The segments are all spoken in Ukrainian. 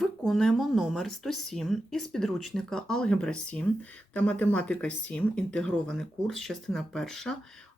Виконуємо номер 107 із підручника Алгебра 7 та Математика 7. Інтегрований курс, частина 1.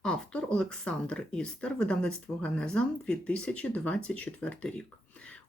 Автор Олександр Істер, видавництво Генеза 2024 рік.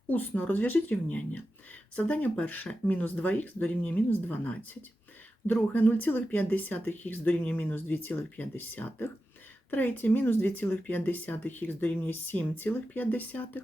Усно розв'яжіть рівняння. Завдання перше мінус 2х дорівнює мінус 12. Друге 0,5х дорівнює мінус 2,5. Третє мінус 2,5х дорівнює 7,5.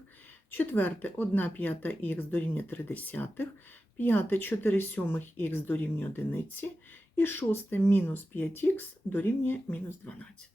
Четверте 1 п'ята х дорівнює 3 десятих. П'яте 4 сьомих х дорівнює 1. І шосте мінус 5х дорівнює мінус 12.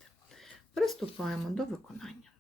Приступаємо до виконання.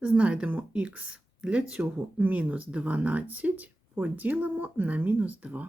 Знайдемо х. Для цього мінус 12 поділимо на мінус 2.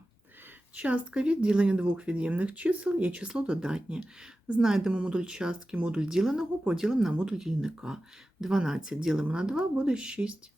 Частка відділення двох від'ємних чисел є число додатнє. Знайдемо модуль частки, модуль діленого поділимо на модуль дільника. 12 ділимо на 2 буде 6.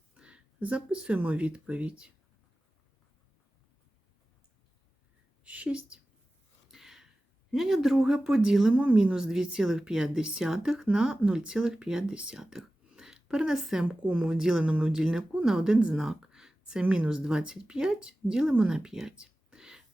Записуємо відповідь. 6. Рівняння друге поділимо мінус 2,5 на 0,5. Перенесемо кому в діленому дільнику на один знак. Це мінус 25 ділимо на 5.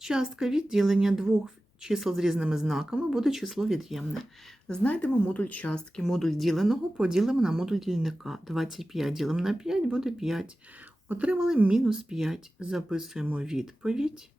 Частка відділення двох чисел з різними знаками буде число від'ємне. Знайдемо модуль частки. Модуль діленого поділимо на модуль дільника. 25 ділимо на 5 буде 5. Отримали мінус 5. Записуємо відповідь.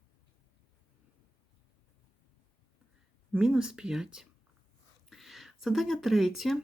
Мінус 5. Задання третє.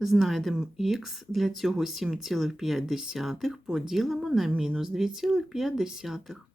Знайдемо х, для цього 7,5 поділимо на мінус 2,5.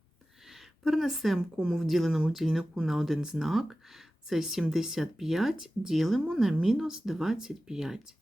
Перенесемо кому в діленому дільнику на один знак. Це 75 ділимо на мінус 25.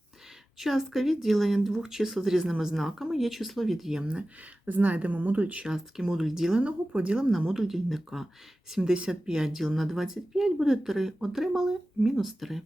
Частка відділення двох чисел з різними знаками є число від'ємне. Знайдемо модуль частки. Модуль діленого поділимо на модуль дільника. 75 ділимо на 25 буде 3. Отримали мінус 3.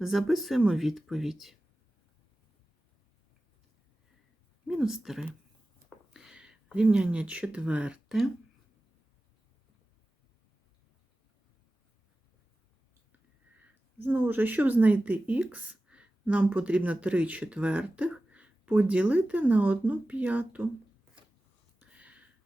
Записуємо відповідь. Мінус 3. Рівняння четверте. Знову ж, щоб знайти х, нам потрібно 3 четвертих поділити на 1 п'яту.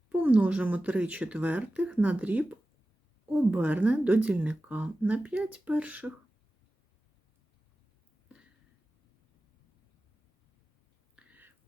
Помножимо 3 четвертих на дріб оберне до дільника на 5 перших.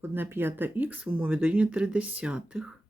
Одна п'ята х в умові дорівнює 3 десятих.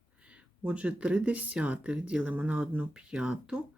Отже, 3 десятих ділимо на 1 п'яту.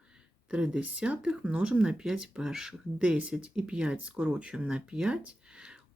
3 десятих множимо на 5 перших. 10 і 5 скорочуємо на 5.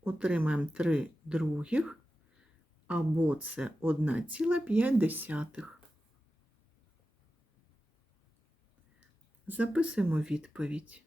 Отримаємо 3 других, або це 1,5. Записуємо відповідь.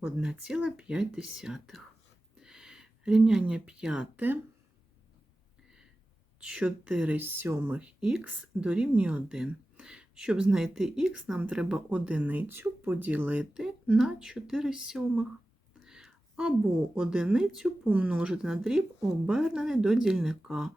Одна ціла п'ять десятих. Рівняння п'яте. 4 сьомих х дорівнює 1. Щоб знайти х, нам треба одиницю поділити на 4 сьомих. Або одиницю помножити на дріб, обернений до дільника.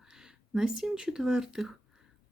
На 7 четвертих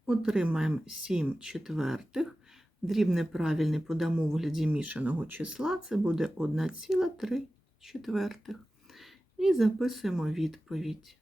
отримаємо 7 четвертих. Дріб неправильний подамо у вигляді мішаного числа, це буде 1,3 четвертих. І записуємо відповідь.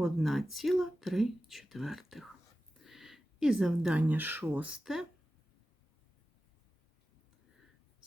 1,3 четвертих. І завдання шосте.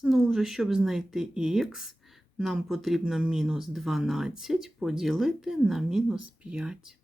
Знову ж, щоб знайти х, нам потрібно мінус 12 поділити на мінус 5.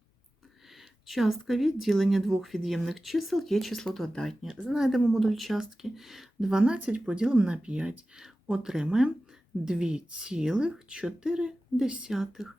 Частка відділення двох від'ємних чисел є число додатнє. Знайдемо модуль частки. 12 поділимо на 5. Отримаємо 2,4.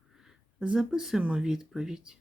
Записуємо відповідь.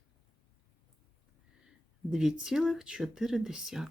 2,4.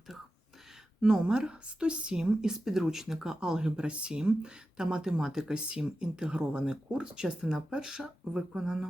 Номер 107 із підручника Алгебра 7 та Математика 7. Інтегрований курс. Частина перша виконано.